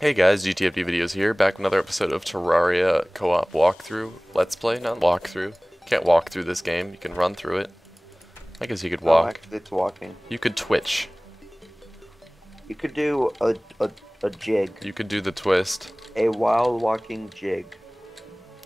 Hey guys, GTFD videos here, back with another episode of Terraria co-op walkthrough. Let's play, not walkthrough. Can't walk through this game, you can run through it. I guess you could Oh, walk. actually, it's walking. You could twitch. You could do a, a, a jig. You could do the twist. A wild walking jig.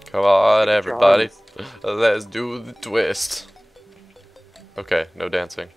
Come on everybody, let's do the twist. Okay, no dancing.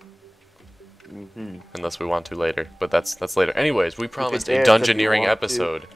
Mm-hmm. Unless we want to later, but that's that's later. Anyways, we promised a dungeoneering episode,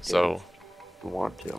so you want to.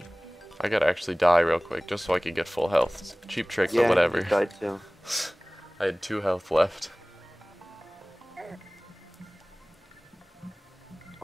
I gotta actually die real quick just so I can get full health. Cheap trick, yeah, but whatever. you died too. I had two health left.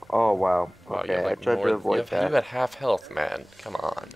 Oh wow. Wow, Okay, you have I tried more. to you, avoid have, you had half health, man. Come on.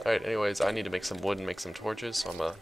Alright, anyways, I need to make some wood and make some torches, so I'm gonna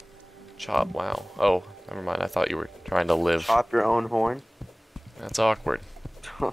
chop. Wow. Oh, never mind. I thought you were trying to live. Chop your own horn. That's awkward.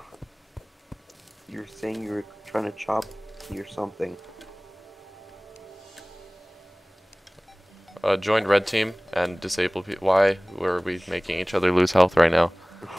You're saying you were trying to chop your something. Uh, join red team and disable people. Why were we making each other lose health right now?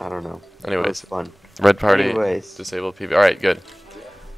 I don't know. Anyways, fun. red party, Anyways, disable PV. Alright, good.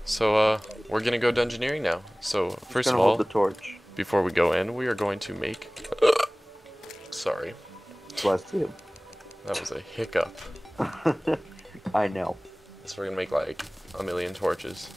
So, uh, we're gonna go dungeoneering now. So, first of all, hold the torch. Before we go in, we are going to make. Sorry, Bless you. that was a hiccup. I know. So we're gonna make like a million torches.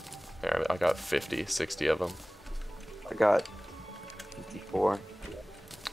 There, I got 50, 60 of them. I got 54.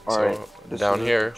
So, Alright. this down here-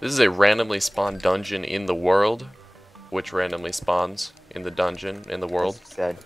This is a randomly spawned dungeon in the world, which randomly spawns in the dungeon in the world. said.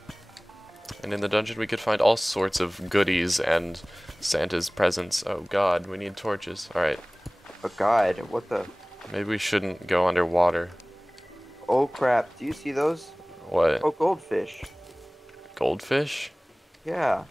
And in the dungeon we could find all sorts of goodies and Santa's presents. Oh god, we need torches. Alright, A guide. What the? maybe we shouldn't go underwater. Oh crap. Do you see those? What? Oh, goldfish. Goldfish? Yeah.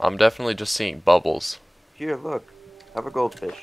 I'm definitely just seeing bubbles. Here, look. Have a goldfish.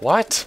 What?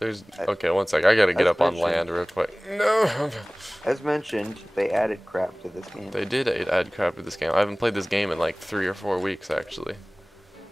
There's okay. One sec. I gotta get As up on land real quick. No. As mentioned, they added crap to this game. They did add- add crap to this game. I haven't played this game in like three or four weeks actually.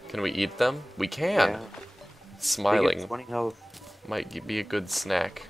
Can we eat them? We can. Yeah. They get Smiling 20 health. might be a good snack.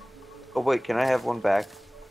Oh wait, can I have one back?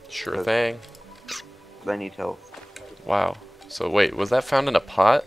Sure thing. thing. 'Cause I need health. Wow. So wait, was that found in a pot?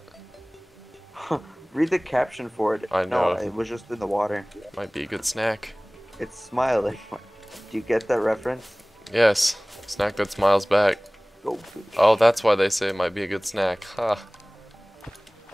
Read the caption for it. I No, know. it was just in the water. Might be a good snack. It's smiling. Do you get that reference? Yes. Snack that smiles back. Goldfish. Oh, that's why they say it might be a good snack. Ha.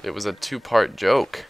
It was a two-part joke.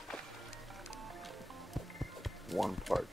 One part.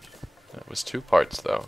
It was two parts though.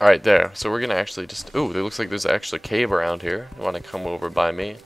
Alright, there. So we're gonna actually just. Ooh, it looks like there's actually a cave around here. You wanna come over by me?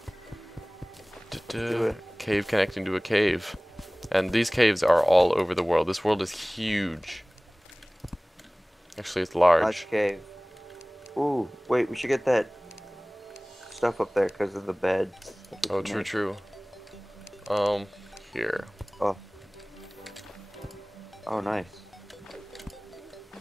Do it. Cave connecting to a cave. And these caves are all over the world. This world is huge. Actually, it's large. Large cave. Ooh, wait, we should get that stuff up there because of the we Oh, true, make. true. Um, here. Oh. Oh, nice.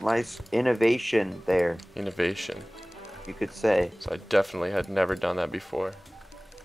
Nice innovation there, Innovation. you could say. So I definitely had never done that before.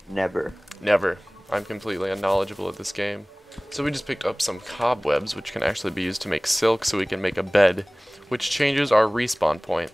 Never. Never. I'm completely unknowledgeable at this game. So we just picked up some cobwebs, which can actually be used to make silk so we can make a bed, which changes our respawn point.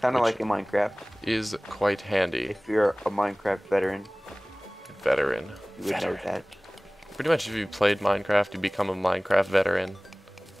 Kind of like in Minecraft. Is quite handy. If you're a Minecraft veteran, Veteran. you would Veteran. know that. Pretty much if you played Minecraft, you become a Minecraft veteran.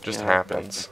Just Yeah, happens.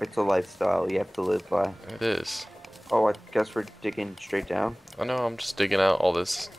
It's a lifestyle you have to live by. It is. Oh, I guess we're digging straight down. I know, I'm just digging out all this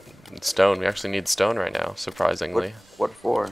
stone. We actually need stone right now, surprisingly. What for?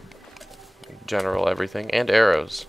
General everything. And arrows.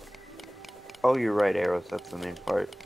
Oh, you're right, arrows. That's the main part.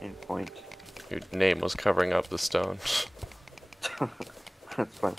Main point. Your name was covering up the stone. That's fun.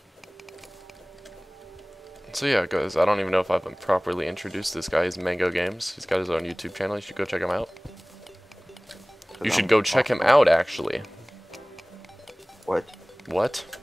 So yeah, guys, I don't even know if I've properly introduced this guy. He's Mango Games. He's got his own YouTube channel. You should go check him out. You should go check him out, actually. What? What?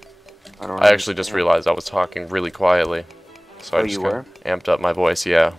I don't. I actually just realized I was talking really quietly. So I Oh, just you kinda amped up my voice, yeah.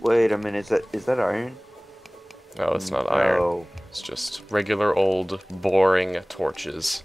Wait a minute. Is that is that iron? No, it's not mm, iron. It's just regular old boring torches.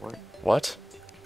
What? What?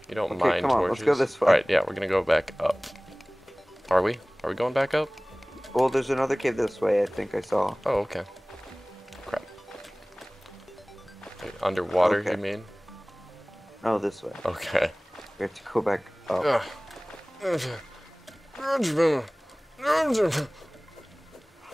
You don't Okay, mind come on, torches? let's go this way. Alright, yeah, we're gonna go back up. Are we? Are we going back up? Well, there's another cave this way. I think I saw. Oh, okay. Crap. Wait, underwater, Okay. you mean? No, this way. Okay. We have to go back up.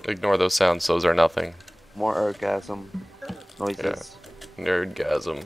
Ignore those sounds, those are nothing. More orgasm noises. Nerdgasm.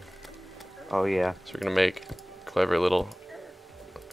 Oh yeah. So we're gonna make clever little.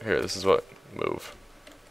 Here, this is what move.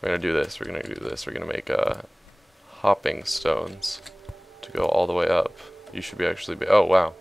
We're gonna do this. We're gonna do this. We're gonna make uh, hopping stones to go all the way up. You should be actually be. Oh wow,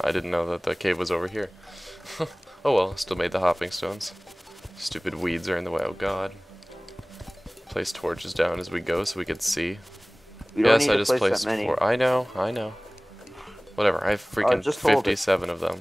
I didn't know that the cave was over here. oh well, still made the hopping stones. Stupid weeds are in the way. Oh god. Place torches down as we go so we can see. Yes, I just place placed four. I know, I know. Whatever. I have freaking just hold it. 57 of them.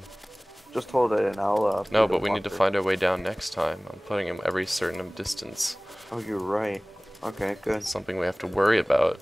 Just hold it and I'll. Uh, No, but we need to find our way down next time. I'm putting him every certain distance. Oh, you're right. Okay, good. It's something we have to worry about.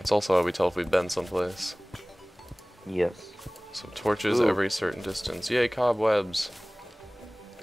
It's also how we tell if we've been someplace. Yes. So torches Ooh. every certain distance. Yay, cobwebs!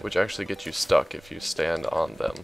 Which actually get you stuck if you stand on them.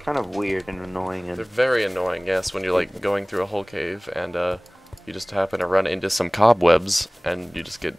Kind of weird and annoying They're very annoying, yes, when you're like going through a whole cave and uh, you just happen to run into some cobwebs and you just get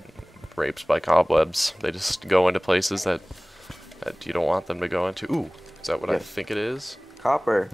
raped by cobwebs. They just go into places that that you don't want them to go into. Ooh, is that what I think it is? copper.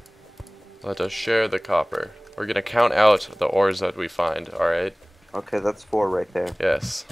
Let us share the copper. We're gonna count out the ores that we find, alright? Okay, that's four right there. Yes.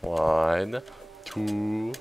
One, two,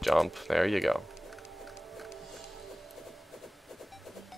jump. There you go.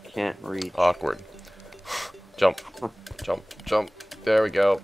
Can't reach. Awkward. jump, jump, jump. There we go.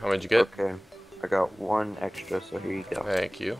How many did you get? Okay. I got one extra, so here you go. Thank you.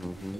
hmm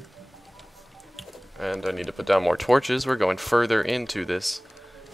And I need to put down more torches. We're going further into this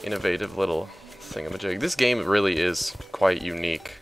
innovative little thingamajig. This game really is quite unique.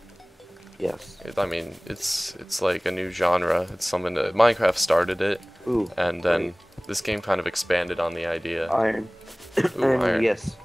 Yes. It, I mean, it's it's like a new genre. It's something that Minecraft started it, Ooh. and then this game kind of expanded on the idea. Iron. Ooh, iron, iron. Yes.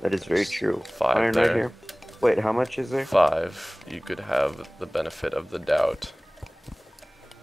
That is very true. Five iron there. right here. Wait, how much is there? Five, you could have the benefit of the doubt.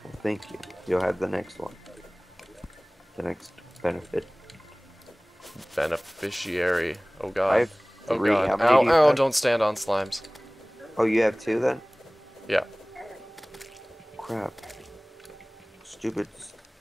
Well, thank you. You'll have the next one. The next benefit. Beneficiary. Oh god. I have oh three. How god. many Ow, do you ow, don't stand on slimes. Oh, you have two then? Yeah. Crap. Stupid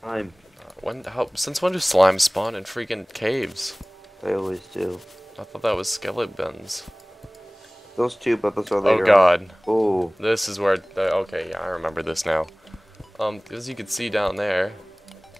slime. Uh, When how since when do slimes spawn in freaking caves? They always do. I thought that was skeletons. Those two, but those are Oh later on. god. Oh. This is where the, okay, yeah, I remember this now. Um, as you can see down there,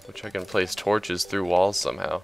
which I can place torches through walls somehow.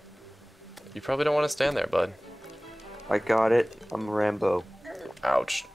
You probably don't want to stand there, bud. I got it. I'm Rambo. Ouch.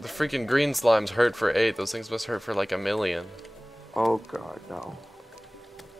The freaking green slimes hurt for eight. Those things must hurt for like a million. Oh god, no.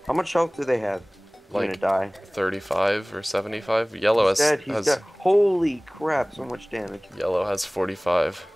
How much health do they have? I'm Like gonna die. 35 or 75. Yellow He's has, dead. He's has dead. Holy crap! So much damage. yellow has 45.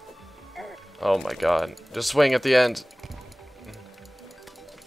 Oh my god. Just swing at the end.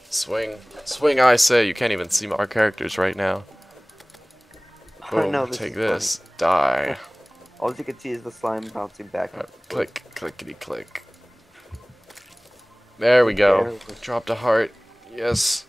Swing. Swing, I say. You can't even see our characters right now. Boom, this take is this. Die. All you can see is the slime bouncing back. Uh, click, clickety click. There we go. It. Dropped a heart. Yes.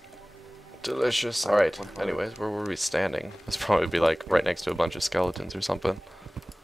Delicious. Alright, Alright, one heart. anyways, where were we standing? This probably be like right next to a bunch of skeletons or something.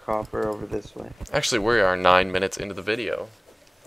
Copper over this way. Actually, we are nine minutes into the video.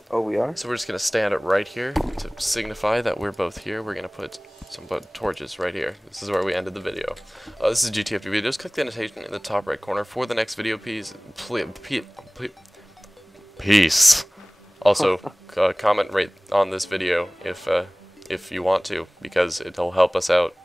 Oh, we are. So we're just going to stand up right here to signify that we're both here. We're going to put some torches right here. This is where we ended the video. Uh, this is GTFD videos. Click the annotation in the top right corner for the next video, please. Please. please peace. Also, uh, comment right on this video if uh, if you want to, because it'll help us out.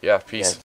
Yeah, peace. Yes.